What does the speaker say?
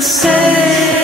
say